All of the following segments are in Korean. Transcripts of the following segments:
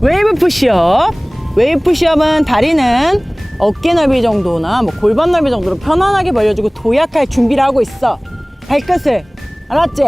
웨이브 푸시업. 웨이브 푸시업은 다리는 어깨 넓이 정도나 뭐 골반 넓이 정도로 편안하게 벌려주고 도약할 준비를 하고 있어. 발끝을. 알았지?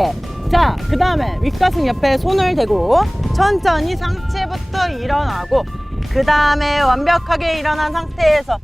자, 그 다음에 윗가슴 옆에 손을 대고 천천히 상체부터 일어나고 그 다음에 완벽하게 일어난 상태에서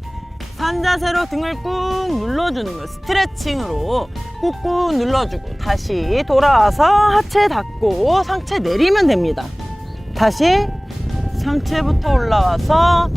산자세로 등을 꾹 눌러주는 거 스트레칭으로 꾹꾹 눌러주고 다시 돌아와서 하체 닫고 상체 내리면 됩니다. 다시 상체부터 올라와서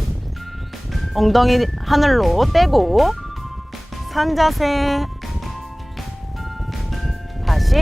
엉덩이 하늘로 떼고 산자세 다시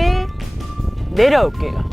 내려올게요.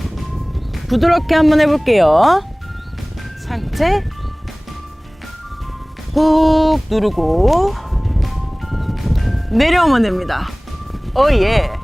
부드럽게 한번 해볼게요. 상체 꾹 누르고 내려오면 됩니다. 오예.